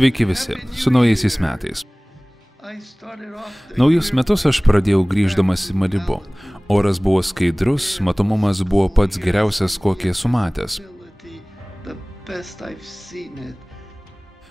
Sveiki visi, su naujaisiais metais. Naujus metus aš pradėjau grįždamas į Malibu. Oras buvo skaidrus, matomumas buvo pats geriausias, kokį esu matęs.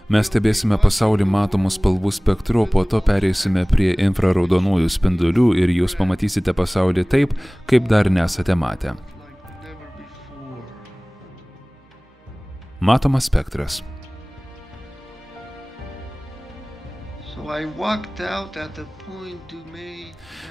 Mes stebėsime pasaulį matomų spalvų spektru, po to pereisime prie infraraudonųjų spindulių ir jūs pamatysite pasaulį taip, kaip dar nesate matę. Matomas spektras.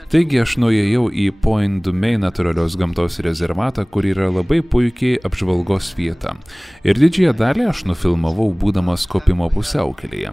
Taigi aš nuėjau į Point Dumei natūralios gamtos rezervatą, kur yra labai puikiai apžvalgos vieta. Ir didžiąją dalį aš nufilmavau būdamas kopimo pusiaukelėje.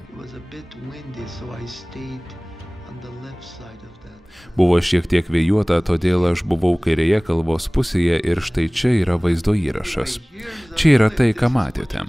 Buvo šiek tiek vėjuota, todėl aš buvau kairėje kalvos pusėje ir štai čia yra vaizdo įrašas. Čia yra tai, ką matėte.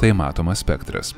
Tai matomas spektras.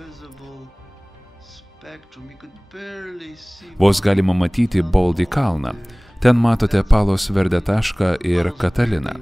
Vos galima matyti Baldy kalną. Ten matote Palos Verde tašką ir Kataliną.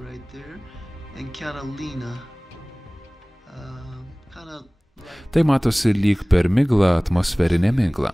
Tai matosi lyg per miglą atmosferinę miglą.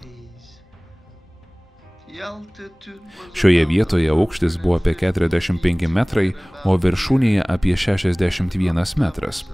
Šioje vietoje aukštis buvo apie 45 metrai, o viršūnėje apie 61 metras.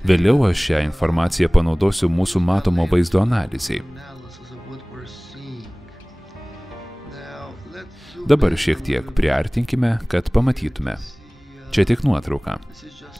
Vėliau aš šią informaciją panaudosiu mūsų matomo vaizdo analizai. Dabar šiek tiek priartinkime, kad pamatytume. Čia tik nuotrauka.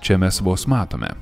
Čia mes vos matome.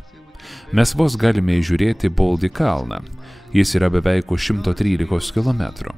Mes vos galime įžiūrėti Baldy kalną. Jis yra beveik už 113 km.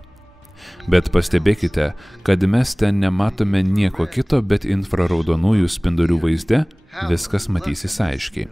Bet pastebėkite, kad mes ten nematome nieko kito, bet infraraudonųjų spindulių vaizde viskas matysis aiškiai.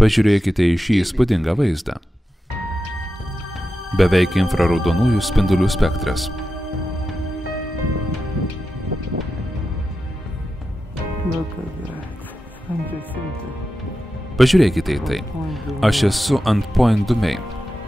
Pažiūrėkite į šį įspūdingą vaizdą. Beveik infraraudonųjų spindulių spektras. Pažiūrėkite į tai. Aš esu ant Point Dumei.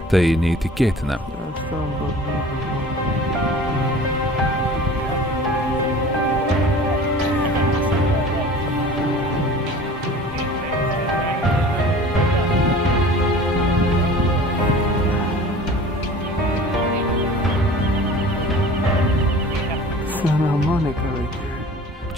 Tai neįtikėtina.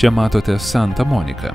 Čia matote Santa balls.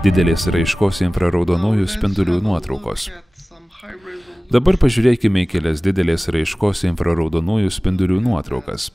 Didelės raiškos infraraudonųjų spindulių nuotraukos. Dabar pažiūrėkime į kelias didelės raiškos infraraudonųjų spindulių nuotraukas.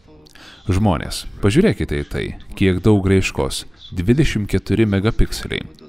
Žmonės, pažiūrėkite į tai, kiek daug raiškos - 24 megapikseliai.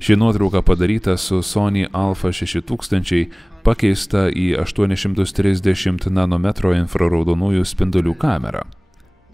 Ši nuotrauka padaryta su Sony Alpha 6000 pakeista į 830 nanometro infraraudonųjų spindulių kamerą.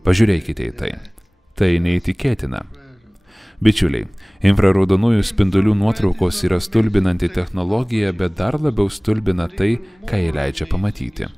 Pažiūrėkite į tai. Tai neįtikėtina. Bičiuliai, infraraudonųjų spindulių nuotraukos yra stulbinanti technologija, bet dar labiau stulbina tai, ką jie leidžia pamatyti.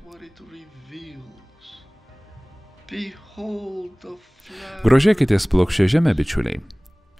Grožėkitės plokščia žemė, bičiuliai.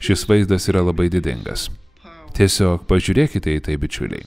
Šis vaizdas yra labai didingas. Tiesiog pažiūrėkite į tai, bičiuliai.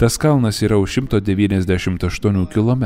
Tas kalnas yra už 198 km.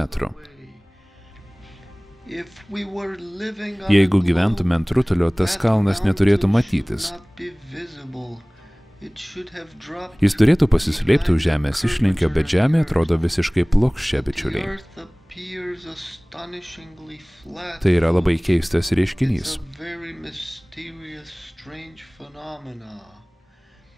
Jeigu gyventume ant rutulio, tas kalnas neturėtų matytis. Jis turėtų pasislėpti už žemės išlinkio, bet žemė atrodo visiškai plokščia, bičiuliai. Tai yra labai keistas reiškinys.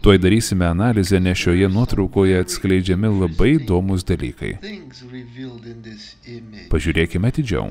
Tuoj darysime analizę, nes šioje nuotraukoje atskleidžiami labai įdomus dalykai. Pažiūrėkime atidžiau.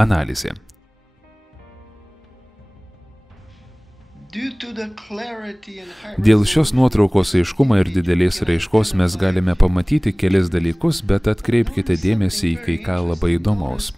Analizė. Dėl šios nuotraukos aiškumo ir didelės raiškos mes galime pamatyti kelis dalykus, bet atkreipkite dėmesį į kai ką labai įdomaus.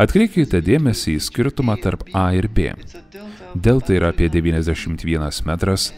Atkreipkite dėmesį į skirtumą tarp A ir B. Delta yra apie 91 metras,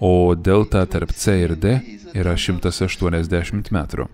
o delta tarp C ir D yra 180 metrų.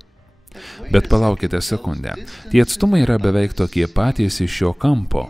Bet palaukite sekundę. Tie atstumai yra beveik tokie patys iš šio kampo.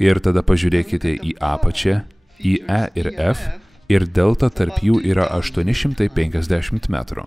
Ir tada pažiūrėkite į apačią, į E ir F ir delta tarp jų yra 850 metrų.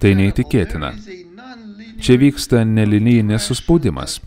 Tai neįtikėtina. Čia vyksta nelinijinis suspaudimas.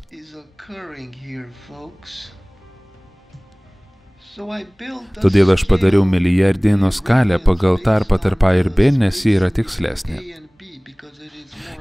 Todėl aš padariau scale milijardino skalę pagal tarpą tarp A ir B, nes ji yra tikslesnė.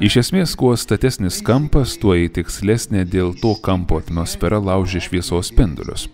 Iš esmės, kuo statesnis kampas, tuo į tikslesnė dėl to kampo atmosfera laužia šviesos spindulius.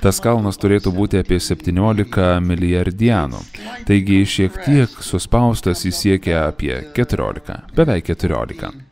Tas kalnas turėtų būti apie 17 milijardianų, taigi šiek tiek suspaustas jis siekia apie 14, beveik 14.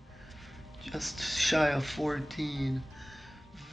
just shy of 14.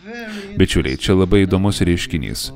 Very Bičiuliai, čia labai įdomus reiškinys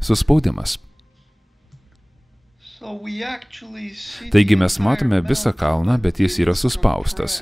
suspaudimas. So we actually see Taigi mes matome visą kalną, bet jis yra suspaustas.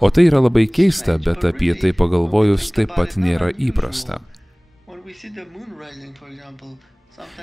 O tai yra labai keista, bet apie tai pagalvojus taip pat nėra įprasta.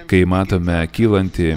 Kai matome kylantį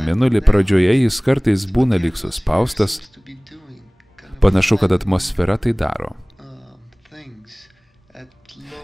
down. pradžioje, jis kartais būna lyg suspaustas, panašu, kad atmosfera tai daro. um,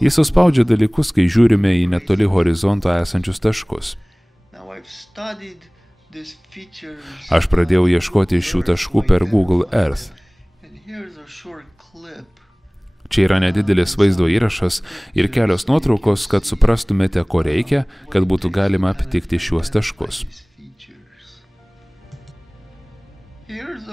Jis suspaudžia dalykus, kai žiūrime į netoli horizonto esančius taškus. Aš pradėjau uh, ieškoti šių Earth taškų per that. Google Earth. Čia yra nedidelis vaizdo įrašas ir kelios nuotraukos, kad suprastumėte, ko reikia, kad būtų galima aptikti šiuos taškus.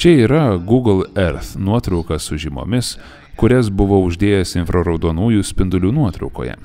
Čia yra Google Earth nuotrauka su žymomis, kurias buvo uždėjęs infraraudonųjų spindulių nuotraukoje.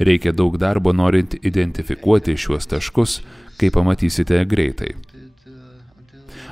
Reikia daug darbo norint identifikuoti šiuos taškus, kaip pamatysite greitai.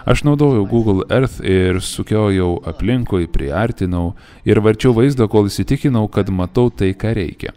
Aš naudojau Google Earth ir sukiojau aplinkui, priartinau ir varčiau vaizdą, kol įsitikinau, kad matau tai, ką reikia.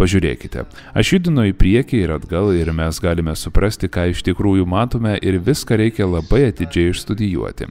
Pažiūrėkite, aš judinu į priekį ir atgal ir mes galime suprasti, ką iš tikrųjų matome ir viską reikia labai atidžiai išstudijuoti.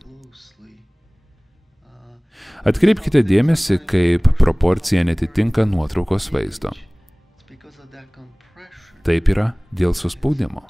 Atkreipkite dėmesį, kaip proporcija netitinka nuotraukos vaizdo. Taip yra dėl suspaudimo.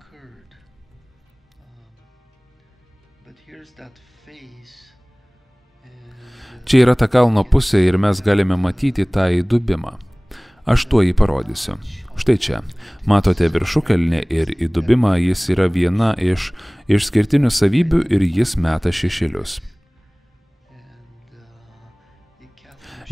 Čia yra ta kalno pusė ir mes galime matyti tą įdubimą. Aš tuo jį parodysiu. Štai čia. Matote viršukalnę ir įdubimą, jis yra viena iš išskirtinių savybių ir jis meta šešėlius.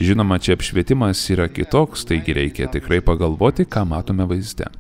Žinoma, čia apšvietimas yra kitoks, taigi reikia tikrai pagalvoti, ką matome vaizde.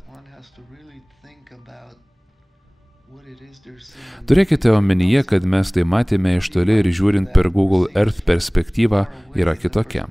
Turėkite omenyje, kad mes tai matėme iš toli ir žiūrint per Google Earth perspektyvą yra kitokia.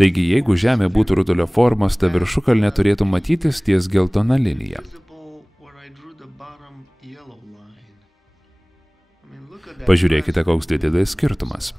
Taigi, jeigu Žemė būtų rutulio formos, ta viršukalnė turėtų matytis ties geltona linija. Pažiūrėkite, koks didelis skirtumas.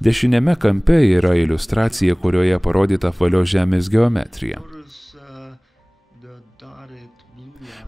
Dešinėme kampe yra iliustracija, kurioje parodyta apvalios Žemės geometrija.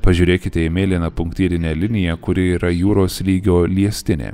Pažiūrėkite į mėlyną punktyrinę liniją, kuri yra jūros lygio liestinė.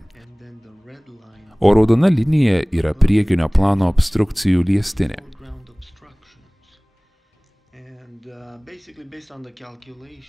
O raudona linija yra priekinio plano obstrukcijų liestinė.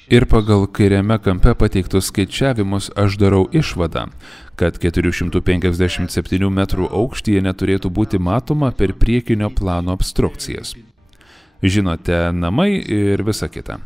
Ir pagal kairiame kampe pateiktus skaičiavimus aš darau išvadą, kad 457 metrų aukštyje neturėtų būti matoma per priekinio plano obstrukcijas. Žinote, namai ir visa kita.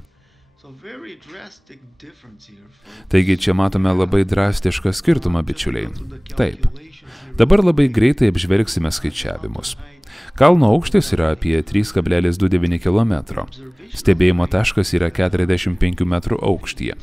Taigi čia matome labai drastišką skirtumą, bičiuliai. Taip. Dabar labai greitai apžvelgsime skaičiavimus. Kalno aukštis yra apie 3,29 km. Stebėjimo taškas yra 45 m aukštyje.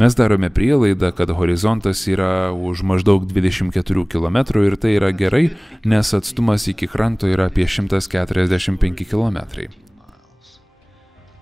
Mes darome prielaidą, kad horizontas yra už maždaug 24 km ir tai yra gerai, nes atstumas iki kranto yra apie 145 km.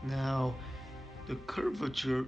Now, the curvature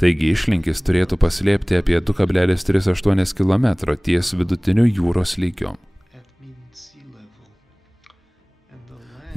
Taigi išlinkis turėtų paslėpti apie 2,38 km ties vidutiniu jūros lygiu.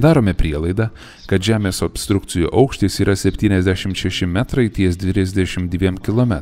Darome prielaidą, kad Žemės obstrukcijų aukštis yra 76 metrai ties 22 km.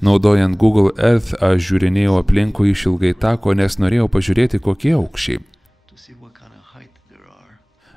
Naudojant Google Earth aš žiūrinėjau aplinkui išilgai tako, nes norėjau pažiūrėti, kokie aukščiai.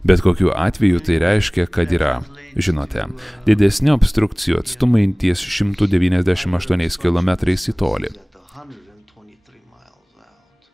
Bet kokiu atveju tai reiškia, kad yra, žinote, didesni obstrukcijų atstumai ties 198 km į tolį. at 123 miles out.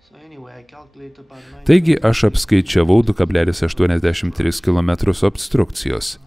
So anyway, I calculate about 9 Taigi aš apskaičiavau 2,83 km obstrukcijos.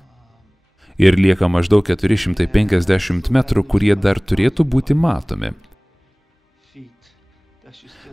Ir lieka maždaug 450 metrų, kurie dar turėtų būti matomi.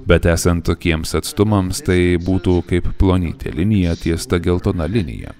Bet esant tokiems atstumams, tai būtų kaip plonytė linija ties ta geltona linija.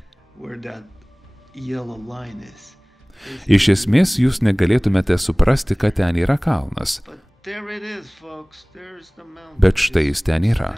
Iš esmės jūs negalėtumėte suprasti, kad ten yra kalnas. Bet štai jis ten yra.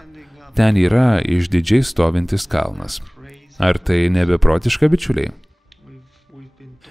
Ten yra išdidžiai stovintis kalnas. Ar tai nebeprotiška, bičiuliai?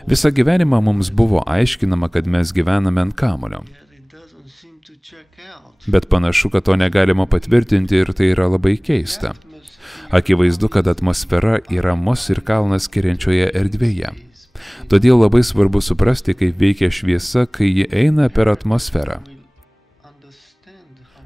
Visą gyvenimą mums buvo aiškinama, kad mes gyvename ant kamulio. Bet panašu, kad to negalima patvirtinti ir tai yra labai keista. Akivaizdu, kad atmosfera yra mus ir kalnas skiriančioje erdvėje. Todėl labai svarbu suprasti, kaip veikia šviesa, kai ji eina per atmosferą.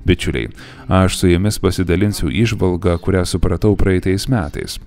Bičiuliai, aš su jumis pasidalinsiu išvalgą, kurią supratau praeitais metais.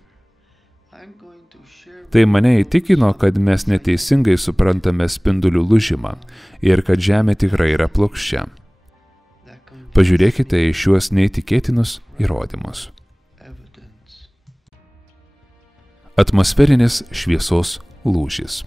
Tai mane įtikino, kad mes neteisingai suprantame spindulių lūžimą ir kad Žemė tikrai yra plokščia. Pažiūrėkite į šiuos neįtikėtinus įrodymus. Atmosferinis šviesos lūžis.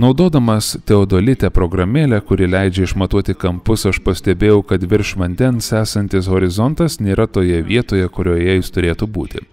Naudodamas Teodolitę programėlę, kuri leidžia išmatuoti kampus, aš pastebėjau, kad virš vandens esantis horizontas nėra toje vietoje, kurioje jis turėtų būti.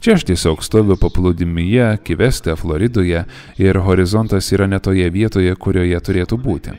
Čia aš tiesiog stoviu paplūdimyje, Kiveste, Floridoje ir horizontas yra ne toje vietoje, kurioje turėtų būti.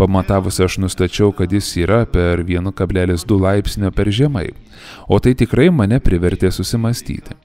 Pamatavus aš nustačiau, kad jis yra per 1,2 laipsnio per žemai, o tai tikrai mane privertė susimastyti.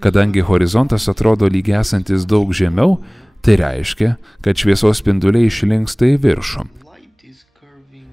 Kadangi horizontas atrodo lyg esantis daug žemiau, tai reiškia, kad šviesos spinduliai išlinksta į viršų.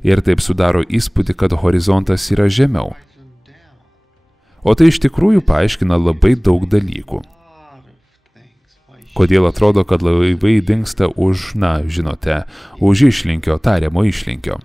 Ir taip sudaro įspūdį, kad horizontas yra žemiau. O tai iš tikrųjų paaiškina labai daug dalykų. Kodėl atrodo, kad laivai dinksta už, na, žinote, už išlinkio, tariamo išlinkio.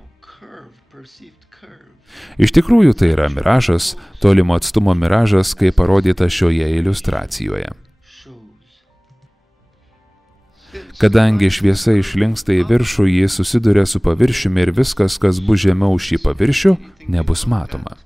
Iš tikrųjų tai yra miražas, tolimo atstumo miražas, kaip parodyta šioje iliustracijoje. Kadangi šviesa išlinksta į viršų, ji susiduria su paviršiumi ir viskas, kas bus žemiau šį paviršių, nebus matoma.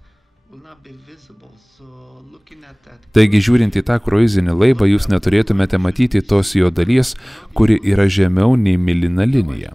Taigi, žiūrint į tą kruizinį laivą, jūs neturėtumėte matyti tos jo dalies, kuri yra žemiau nei milina linija.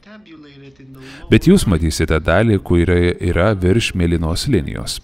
Bet jūs matysite dalį, kuri yra virš mėlynos linijos.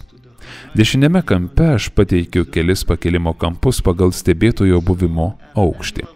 Dešinėme kampe aš pateikiu kelis pakilimo kampus pagal stebėtojo buvimo aukštį.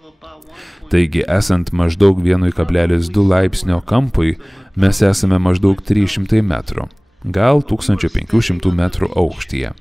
Taigi, esant maždaug 1,2 laipsnio kampui, mes esame maždaug 300 metrų, gal 1500 metrų aukštyje.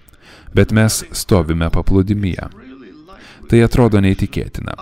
Bet mes stovime paplūdimyje. Tai atrodo neįtikėtina.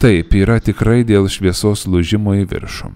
Taip, yra tikrai dėl šviesos lūžimo į viršų.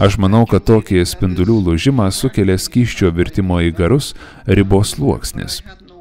Aš manau, kad tokį spindulių lūžimą sukelia skyščio virtimo į garus ribos sluoksnis.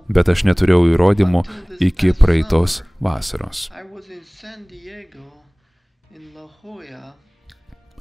Bet aš neturėjau įrodymų iki praeitos vasaros.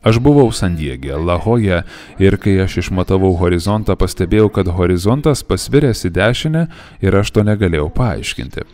Aš buvau Sandiegė, Lahoje ir kai aš išmatavau horizontą, pastebėjau, kad horizontas pasviręs į dešinę ir aš to negalėjau paaiškinti.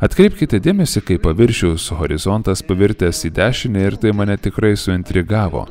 Atkreipkite dėmesį, kai paviršius horizontas pavirtęs į dešinę ir tai mane tikrai suintrigavo.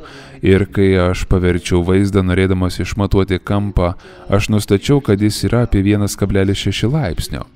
Ir kai aš paverčiau vaizdą norėdamas išmatuoti kampą, aš nustačiau, kad jis yra apie 1,6 laipsnio.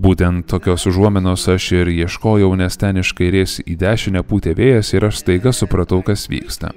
Būtent tokios užuomenos aš ir ieškojau, nes ten iš kairės į dešinę pūtė vėjas ir aš staiga supratau, kas vyksta.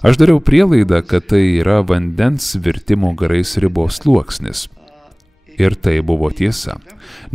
Aš dariau prielaidą, kad tai yra vandens virtimo garais ribos sluoksnis. Ir tai buvo tiesa,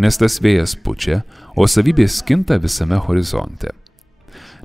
nes tas vėjas pučia, o savybės kinta visame horizonte.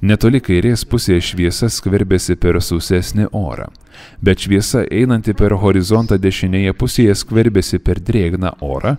Netoli kairės pusėje šviesa skverbėsi per sausesnį orą, bet šviesa einanti per horizontą dešinėje pusėje skverbėsi per drėgną orą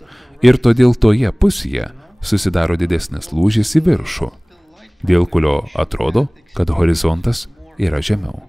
ir todėl toje pusėje susidaro didesnis lūžis į viršų, dėl kurio atrodo, kad horizontas yra žemiau.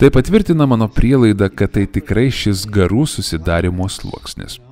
Tai patvirtina mano prielaidą, kad tai tikrai šis garų susidarimo sluoksnis.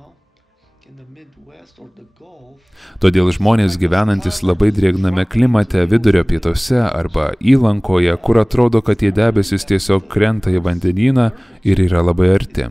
Todėl žmonės gyvenantis labai drėgname klimate vidurio pietuose arba įlankoje, kur atrodo, kad tie debesis tiesiog krenta į vandenyną ir yra labai arti.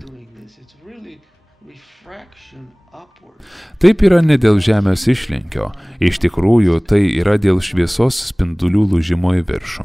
Taip yra ne dėl Žemės išlinkio, iš tikrųjų tai yra dėl šviesos spindulių lūžimo į viršų.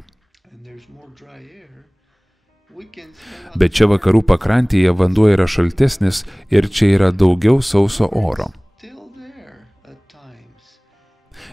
Bet čia vakarų pakrantėje vanduo yra šaltesnis ir čia yra daugiau sauso oro.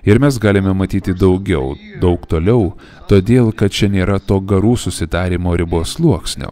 Ir mes galime matyti daugiau, daug toliau, todėl kad čia nėra to garų susidarimo ribos sluoksnio.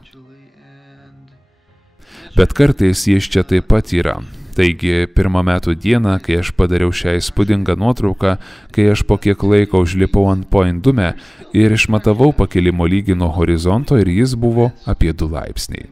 Bet kartais jis čia taip pat yra. Taigi, pirmą metų dieną, kai aš padariau šią įspūdingą nuotrauką, kai aš po kiek laiko užlipau ant point dume ir išmatavau pakilimo lygį nuo horizonto ir jis buvo apie 2 laipsniai.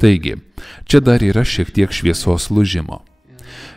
Taigi, čia dar yra šiek tiek šviesos lūžimo.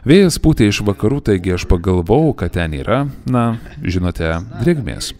Vėjas pūtė iš vakarų, taigi aš pagalvojau, kad ten yra, na, žinote, drėgmės.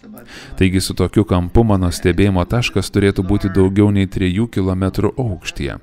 Taigi su tokiu kampu mano stebėjimo taškas turėtų būti daugiau nei 3 km aukštyje.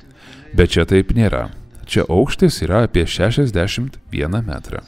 Bet čia taip nėra. Čia aukštis yra apie 61 metrą.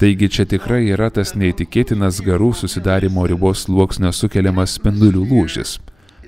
Taigi čia tikrai yra tas neįtikėtinas garų susidarimo ribos sluoksnio sukeliamas spindulių lūžis.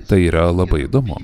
Tai yra labai įdomu.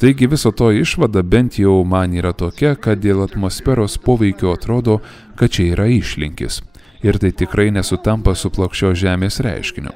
Taigi viso to išvada bent jau man yra tokia, kad dėl atmosferos poveikio atrodo, kad čia yra išlinkis. Ir tai tikrai nesutampa su plokščio Žemės reiškiniu.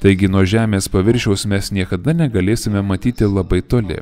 Taigi nuo Žemės paviršiaus mes niekada negalėsime matyti labai toli,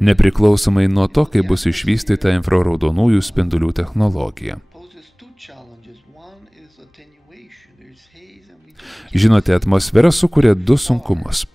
nepriklausomai nuo to, kaip bus išvystyta infraraudonųjų spindulių technologija. Žinote, atmosfera sukuria du sunkumus.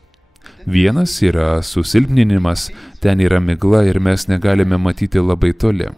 Vienas yra susilpninimas, ten yra migla ir mes negalime matyti labai toli.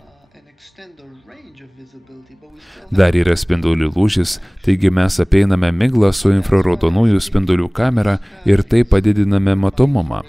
Dar yra spindulių lūžis, taigi mes apeiname miglą su infraraudonųjų spindulių kamera ir taip padidiname matomumą.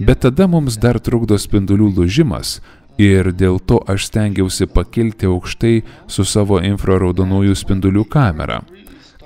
Bet tada mums dar trukdo spindulių lūžimas ir dėl to aš stengiausi pakilti aukštai su savo infraraudonųjų spindulių kamera,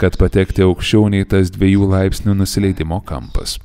kad patekti aukščiau nei tas dviejų laipsnių nusileidimo kampas.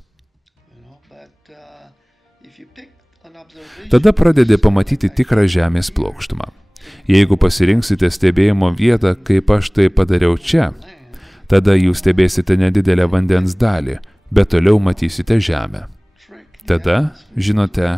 Tada pradedi pamatyti tikrą Žemės plokštumą. Jeigu pasirinksite stebėjimo vietą, kaip aš tai padariau čia, tada jūs stebėsite nedidelę vandens dalį, bet toliau matysite Žemę. Tada, žinote,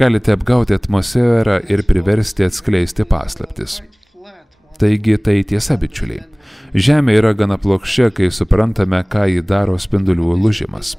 galite apgauti atmosferą ir priversti atskleisti paslaptis. Taigi tai tiesa, bičiuliai. Žemė yra gana plokščia, kai suprantame, ką jį daro spindulių lūžimas.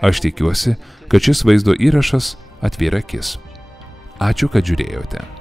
Aš tikiuosi, kad šis vaizdo įrašas atvėrė akis. Ačiū, kad žiūrėjote.